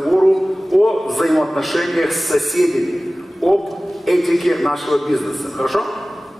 разговору о взаимоотношениях с соседями, об этике нашего бизнеса. Хорошо?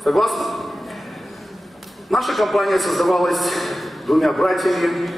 Согласны? Наша компания создавалась двумя братьями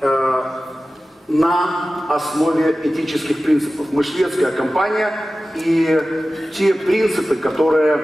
э, на основе этических принципов. Мы шведская компания, и те принципы, которые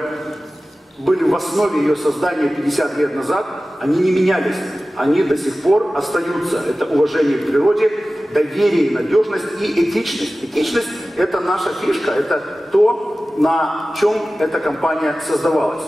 были в основе ее создания 50 лет назад, они не менялись. Они до сих пор остаются. Это уважение к природе, доверие, надежность и этичность. Этичность – это наша фишка, это то, на чем эта компания создавалась.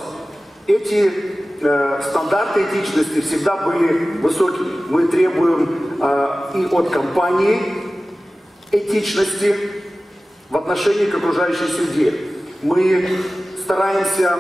Эти э, стандарты этичности всегда были высокими. Мы требуем э, и от компании этичности в отношении к окружающей среде. Мы стараемся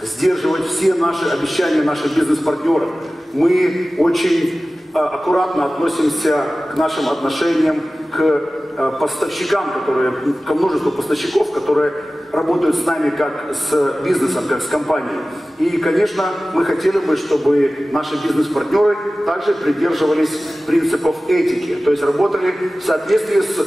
сдерживать все наши обещания нашим бизнес-партнерам. Мы очень аккуратно относимся к нашим отношениям к э, поставщикам, которые, к множеству поставщиков, которые работают с нами как с бизнесом, как с компанией. И, конечно, мы хотели бы, чтобы наши бизнес-партнеры также придерживались принципов этики, то есть работали в соответствии с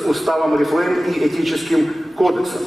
уставом Reflame и этическим кодексом.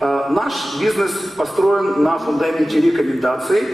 Э, наш бизнес построен на фундаменте рекомендаций,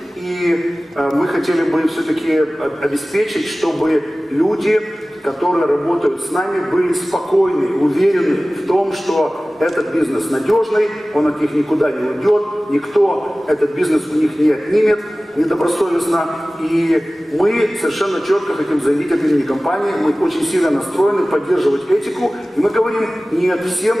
и э, мы хотели бы все-таки обеспечить, чтобы люди, которые работают с нами, были спокойны, уверены в том, что этот бизнес надежный, он от них никуда не уйдет, никто этот бизнес у них не отнимет недобросовестно. И мы совершенно четко хотим заявить от имени компании, мы очень сильно настроены поддерживать этику, и мы говорим нет всем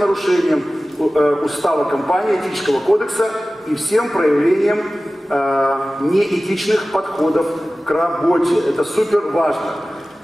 нарушениям Э, устава компании, этического кодекса и всем проявлениям э, неэтичных подходов к работе. Это супер важно.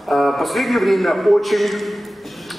Э, последнее время очень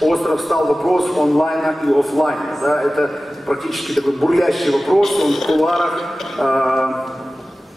остро встал вопрос онлайна и офлайна. Да? Это практически такой бурлящий вопрос, он в куларах э,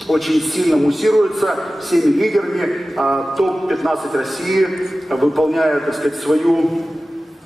очень сильно муссируется всеми лидерами. Э, Топ-15 России, выполняя, так сказать, свою,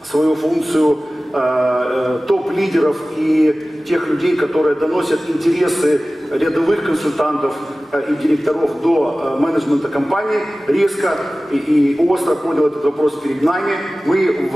свою функцию Э, э, топ-лидеров и тех людей, которые доносят интересы рядовых консультантов э, и директоров до менеджмента компании, резко и, остро поднял этот вопрос перед нами. Мы,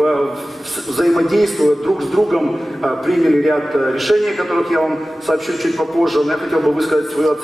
взаимодействуя друг с другом, приняли ряд решений, о которых я вам сообщу чуть попозже. Но я хотел бы высказать свою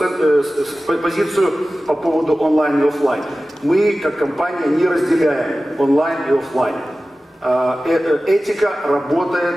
позицию по поводу онлайн и офлайн. Мы, как компания, не разделяем онлайн и офлайн. Э, э, этика работает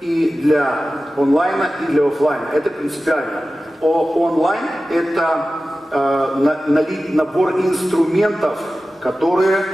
и для онлайна, и для офлайна. Это принципиально. О, онлайн – это э, набор инструментов, которые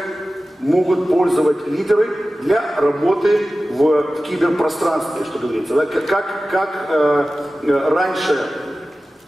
могут пользовать лидеры для работы в, в киберпространстве, что говорится. Да? Как, как э, раньше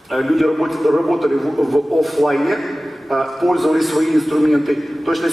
люди работали, работали в, в офлайне, э, пользовались свои инструменты, точно,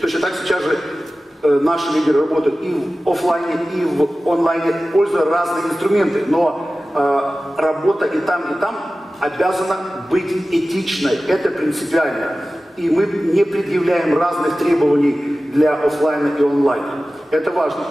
точно так сейчас же Э, наши лидеры работают и в офлайне, и в онлайне, пользуя разные инструменты. Но э, работа и там, и там обязана быть этичной. Это принципиально. И мы не предъявляем разных требований для офлайна и онлайна. Это важно.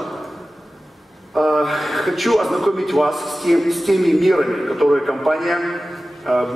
Э, хочу ознакомить вас с, тем, с теми мерами, которые компания Э,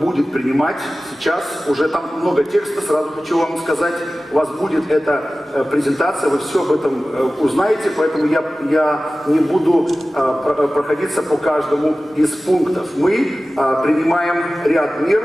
будет принимать сейчас. Уже там много текста, сразу хочу вам сказать. У вас будет эта э, презентация, вы все об этом э, узнаете, поэтому я, я не буду проходиться по каждому из пунктов. Мы принимаем ряд мер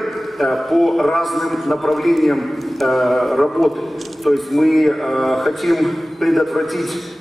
по разным направлениям работы. То есть мы хотим предотвратить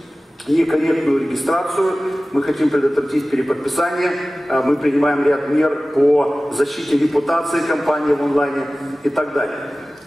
некорректную регистрацию, мы хотим предотвратить переподписание, а мы принимаем ряд мер по защите репутации компании в онлайне и так далее.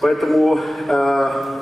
Поэтому э,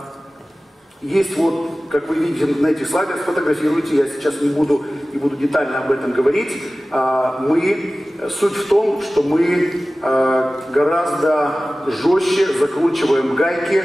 есть вот, как вы видите на этих слайдах, сфотографируйте, я сейчас не буду, не буду детально об этом говорить. А, мы, суть в том, что мы а, гораздо жестче закручиваем гайки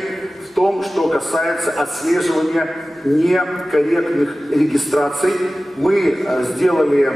том, что касается отслеживания некорректных регистраций. Мы а, сделали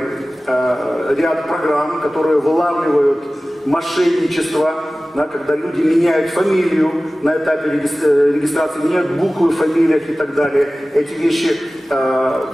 ряд программ, которые вылавливают мошенничество, да, когда люди меняют фамилию на этапе э, регистрации, меняют буквы в фамилиях и так далее. Эти вещи э,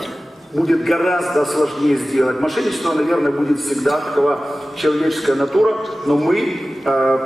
будет гораздо сложнее сделать. Мошенничество, наверное, будет всегда такова человеческая натура, но мы э,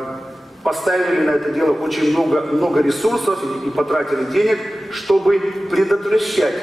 поставили на это дело очень много, много ресурсов и, и потратили денег, чтобы предотвращать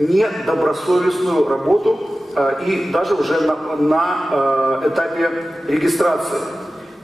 недобросовестную работу э, и даже уже на, на э, этапе регистрации.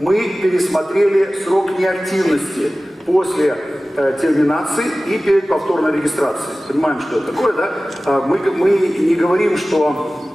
Мы пересмотрели срок неактивности после э, терминации и перед повторной регистрацией. Понимаем, что это такое, да? Э, мы, мы не говорим, что...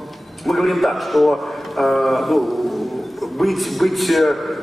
Мы говорим так, что э, ну, быть, быть э,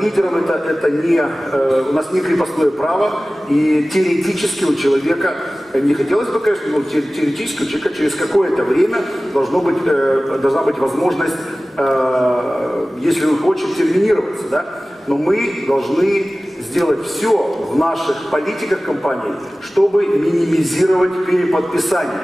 лидером это, это не, э, у нас не крепостное право, и теоретически у человека, не хотелось бы, конечно, но теоретически у человека через какое-то время должно быть, э, должна быть возможность, э, если он хочет, терминироваться, да? но мы должны сделать все в наших политиках компании, чтобы минимизировать переподписание.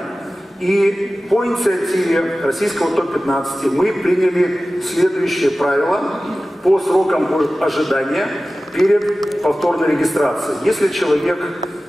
И по инициативе российского ТОП-15 мы приняли следующее правило по срокам ожидания перед повторной регистрацией. Если человек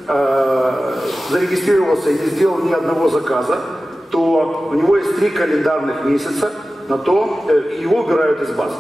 э, зарегистрировался и не сделал ни одного заказа, то у него есть три календарных месяца на то, э, его убирают из базы.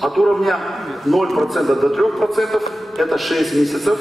От уровня 0% до 3% это 6 месяцев,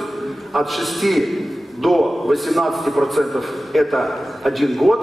от 6 до 18% это один год,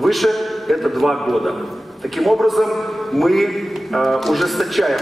выше это два года. Таким образом, мы э, ужесточаем.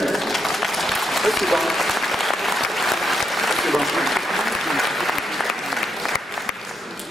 Спасибо. Спасибо.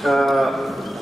Э,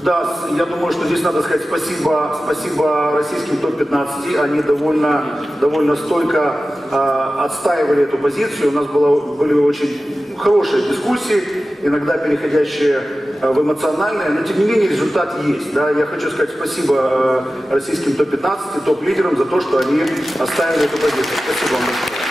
да, я думаю, что здесь надо сказать спасибо, спасибо российским топ-15. Они довольно, довольно стойко э, отстаивали эту позицию. У нас было, были очень хорошие дискуссии, иногда переходящие э, в эмоциональные, но тем не менее результат есть. Да? Я хочу сказать спасибо э, российским топ-15, топ-лидерам за то, что они оставили эту позицию. Спасибо вам большое.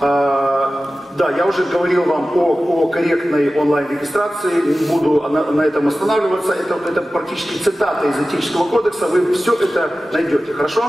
Да, я уже говорил вам о, о корректной онлайн-регистрации, не буду на, на этом останавливаться. Это, это практически цитата из этического кодекса, вы все это найдете, хорошо?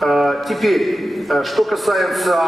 А, теперь, э, что касается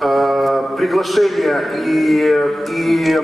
а, приглашения и, и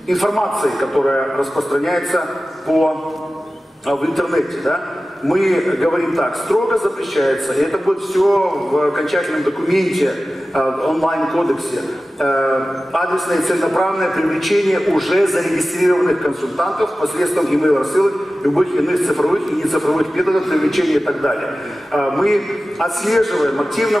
информации, которая распространяется по, а, в интернете, да? Мы говорим так, строго запрещается, и это будет все в окончательном документе, э, онлайн-кодексе, э, адресное и целенаправленное привлечение уже зарегистрированных консультантов посредством email рассылок, любых иных цифровых и нецифровых методов привлечения и так далее. Э, мы отслеживаем, активно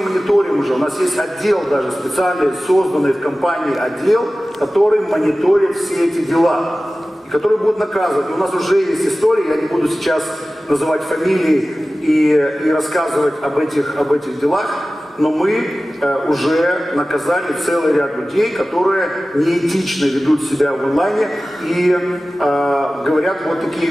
мониторим уже, у нас есть отдел даже специальный, созданный в компании отдел, который мониторит все эти дела которые будут наказывать. у нас уже есть истории, я не буду сейчас называть фамилии и, и рассказывать об этих, об этих делах, но мы э, уже наказали целый ряд людей, которые неэтично ведут себя в онлайне и э, говорят вот такие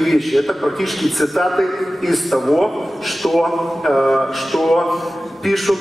вещи. Это практически цитаты из того, что, э, что пишут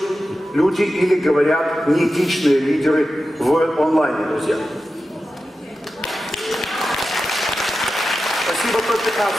люди или говорят неэтичные лидеры в онлайне, друзья. Спасибо, 115.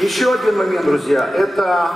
Еще один момент, друзья, это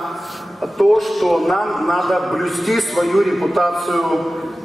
то, что нам надо блюсти свою репутацию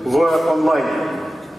в онлайне.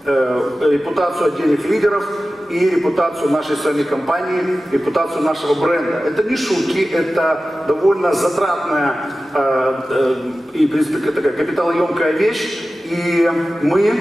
Э, репутацию отдельных лидеров и репутацию нашей с вами компании, репутацию нашего бренда. Это не шутки, это довольно затратная э, э, и, в принципе, такая капиталоемкая вещь. И мы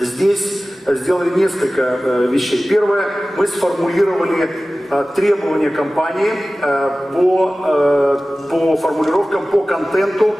здесь сделали несколько э, вещей. Первое, мы сформулировали э, требования компании э, по, по формулировкам, по контенту,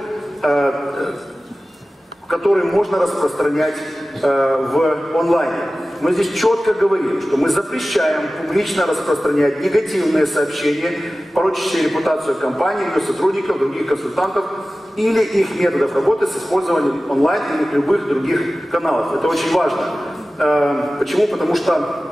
который можно распространять в онлайне. Мы здесь четко говорим, что мы запрещаем публично распространять негативные сообщения, порочащие репутацию компании, ее сотрудников, других консультантов или их методов работы с использованием онлайн или любых других каналов. Это очень важно. Эм, почему? Потому что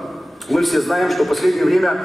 мы все знаем, что в последнее время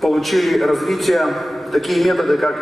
получили развитие такие методы, как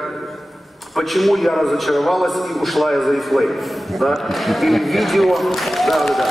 «Почему я разочаровалась и ушла из Oriflame?» да? Или видео, да, да, да.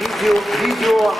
Видео, видео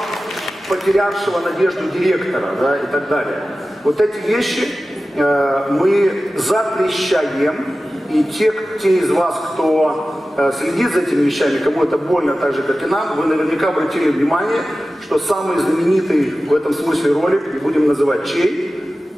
потерявшего надежду директора да, и так далее. Вот эти вещи э, мы запрещаем, и те, те из вас, кто Э, следит за этими вещами, кому это больно, так же, как и нам, вы наверняка обратили внимание, что самый знаменитый в этом смысле ролик, не будем называть чей,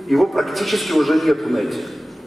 его практически уже нет в нете.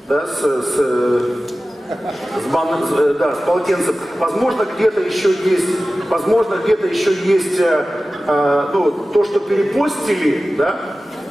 Да, с, с, с, банным, э, да, с полотенцем. Возможно, где-то еще есть, возможно, где-то еще есть э, э, ну, то, что перепостили, да,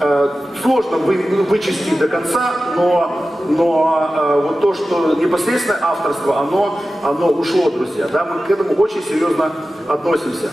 э, сложно вы, вычистить до конца, но, но э, вот то, что непосредственное авторство, оно, оно ушло, друзья. Да, мы к этому очень серьезно относимся.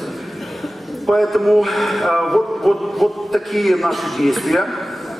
Поэтому э, вот, вот, вот такие наши действия.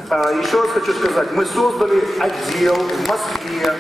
Э, еще раз хочу сказать, мы создали отдел в Москве,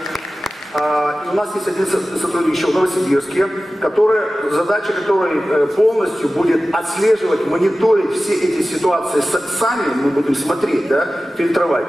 и у нас есть один сотрудник еще в Новосибирске, который, задача которой э, полностью будет отслеживать, мониторить все эти ситуации сами, мы будем смотреть, да, фильтровать.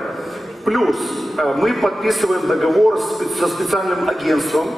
Плюс э, мы подписываем договор со специальным агентством,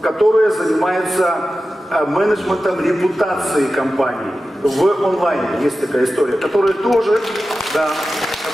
которое занимается э, менеджментом репутации компании в онлайне. Есть такая история, которая тоже, да,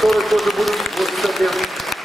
которая тоже будет, вот, кстати,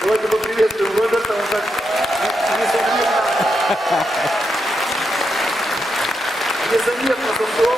давайте поприветствуем Роберта, он так Незаметно зашел.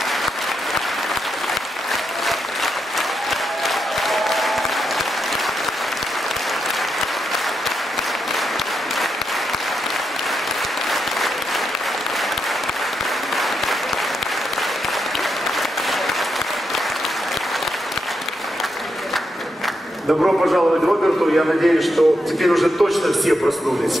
Добро пожаловать Роберту. Я надеюсь, что теперь уже точно все проснулись.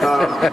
А,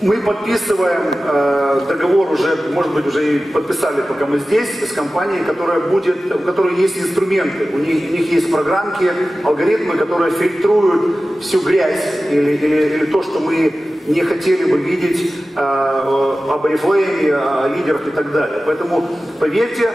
мы подписываем э, договор уже, может быть, уже и подписали, пока мы здесь, с компанией, которая будет, у которой есть инструменты, у них, у них есть программки, алгоритмы, которые фильтруют всю грязь или, или, или то, что мы не хотели бы видеть э, об Oriflame, о лидерах и так далее. Поэтому, поверьте,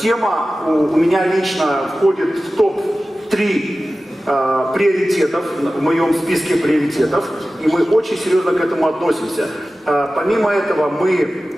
тема у меня лично входит в топ-3 э, приоритетов, в моем списке приоритетов, и мы очень серьезно к этому относимся. Э, помимо этого мы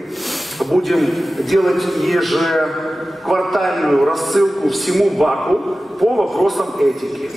будем делать ежеквартальную рассылку всему БАКу по вопросам этики.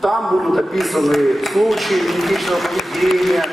Там будут описаны случаи неэтичного поведения,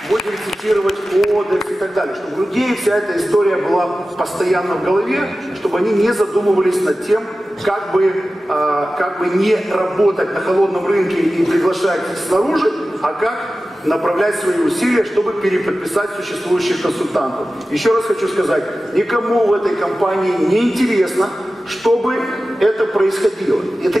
будем цитировать кодекс и так далее, чтобы людей вся эта история была постоянно в голове, чтобы они не задумывались над тем, как бы, э, как бы не работать на холодном рынке и приглашать снаружи, а как направлять свои усилия, чтобы переподписать существующих консультантов. Еще раз хочу сказать, никому в этой компании не интересно, чтобы это происходило. Это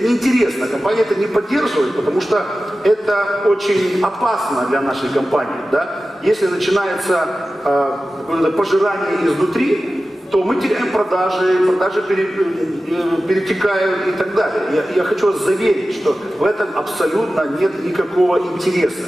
неинтересно, компания это не поддерживает, потому что это очень опасно для нашей компании. Да? Если начинается э, пожирание изнутри, то мы теряем продажи, продажи э, перетекают и так далее. Я, я хочу вас заверить, что в этом абсолютно нет никакого интереса.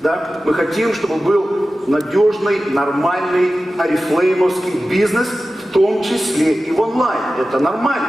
Да? Мы хотим, чтобы был надежный, нормальный арифлеймовский бизнес, в том числе и в онлайн. Это нормально.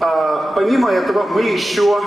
А, помимо этого мы еще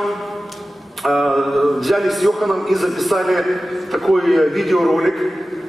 взяли с Йоханом и записали такой видеоролик,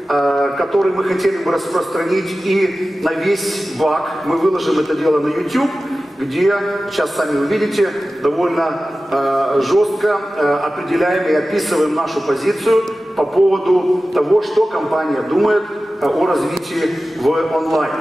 а, который мы хотели бы распространить и на весь ВАК. Мы выложим это дело на YouTube, где, сейчас сами увидите, довольно э, жестко э, определяем и описываем нашу позицию по поводу того, что компания думает э, о развитии в онлайн.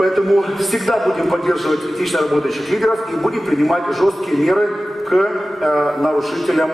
Поэтому всегда будем поддерживать этично работающих лидеров и будем принимать жесткие меры к э, нарушителям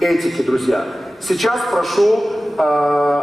этики, друзья. Сейчас прошу э,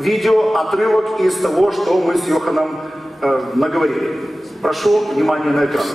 видео отрывок из того, что мы с Йоханом э, наговорили. Прошу внимания на экран.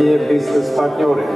Дорогие бизнес-партнеры.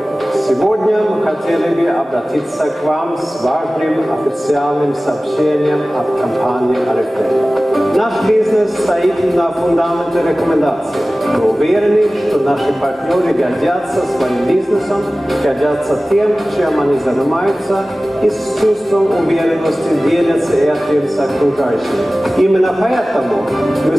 Сегодня мы хотели бы обратиться к вам с важным официальным сообщением от компании Арифлейм. Наш бизнес стоит на фундаменте рекомендаций. Мы уверены, что наши партнеры гордятся своим бизнесом, гордятся тем, чем они занимаются, и с чувством уверенности делятся этим с окружающими. Именно поэтому мы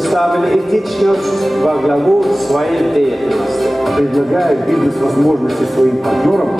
ставили этичность во главу своей деятельности. Предлагая бизнес-возможности своим партнерам,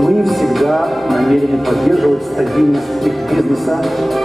мы всегда намерены поддерживать стабильность их бизнеса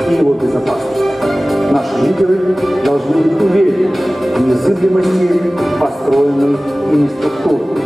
и его безопасность. Наши лидеры должны быть уверены в незыблемости построенной ими структуры,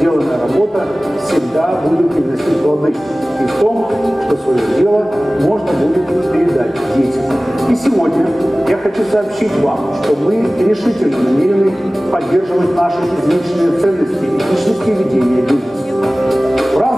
проделанная работа всегда будет приносить стороны и в том, что свое дело можно будет передать детям. И сегодня я хочу сообщить вам, что мы решительно намерены поддерживать наши извечные ценности этичности ведения бизнеса.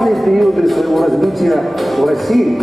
Разные периоды своего развития в России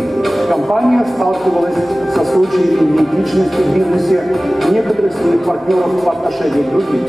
компания сталкивалась со случаями неэтичности в бизнесе некоторых своих партнеров по отношению к другим.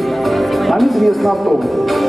Нам известно о том,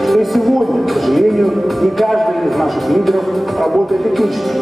что и сегодня, к сожалению, не каждый из наших лидеров работает этично.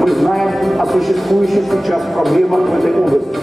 Мы знаем о существующих сейчас проблемах в этой области,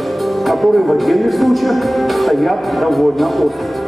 которые в отдельных случаях стоят довольно остро.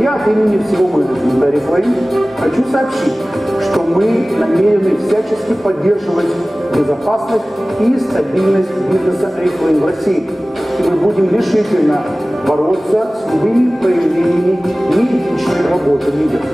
Я от имени всего менеджмента Reflame хочу сообщить, что мы намерены всячески поддерживать безопасность и стабильность бизнеса Reflame в России. И мы будем решительно бороться с любыми проявлениями неэтичной работы лидеров.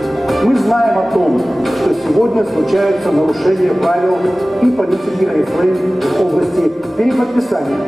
Мы знаем о том, что сегодня случаются нарушения правил и политики Reflame в области переподписания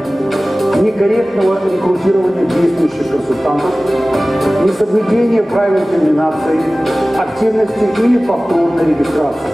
некорректного рекрутирования действующих консультантов, несоблюдение правил терминации, активности или повторной регистрации.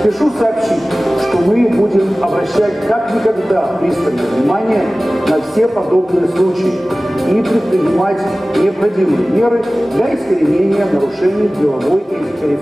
Спешу сообщить, мы будем обращать как никогда пристальное внимание на все подобные случаи и предпринимать необходимые меры для искоренения нарушений деловой этики.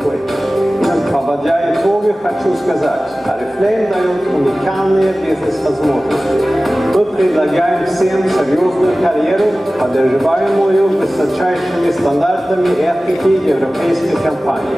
Подводя итоги, хочу сказать, Арифлейм дает уникальные бизнес-возможности. Мы предлагаем всем серьезную карьеру, поддерживаемую высочайшими стандартами этики европейской компании.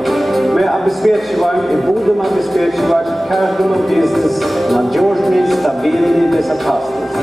Мы обеспечиваем и будем обеспечивать каждому бизнес надежный, стабильный безопасность.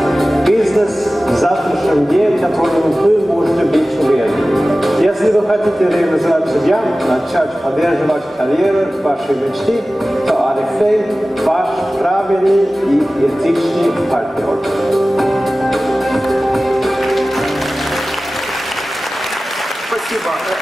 Бизнес в завтрашнем дне, которому вы можете быть уверены. Если вы хотите реализовать себя, начать поддерживать карьеру вашей мечты, то Арифлейм – ваш правильный и этичный партнер.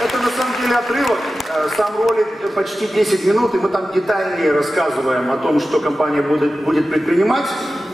Это на самом деле отрывок. Э, Сам ролик почти 10 минут, и мы там детальнее рассказываем о том, что компания будет, будет предпринимать.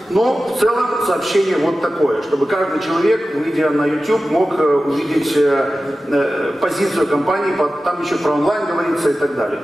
Но в целом сообщение вот такое, чтобы каждый человек, увидя на YouTube, мог э, увидеть э, э, позицию компании, там еще про онлайн говорится и так далее.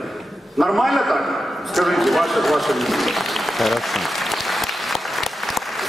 Нормально так? Скажите, ваше, ваше мнение.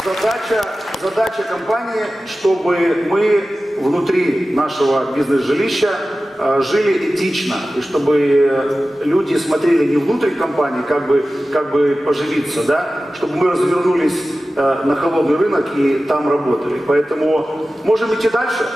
Задача, задача компании, чтобы мы внутри нашего бизнес-жилища э, жили этично, и чтобы э, люди смотрели не внутрь компании, как бы, как бы поживиться, да, чтобы мы развернулись э, на холодный рынок и там работали. Поэтому можем идти дальше?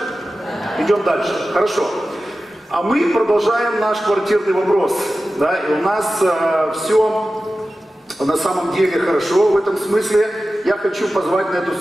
Идем дальше. Хорошо. А мы продолжаем наш квартирный вопрос. Да, и у нас все на самом деле хорошо в этом смысле. Я хочу позвать на эту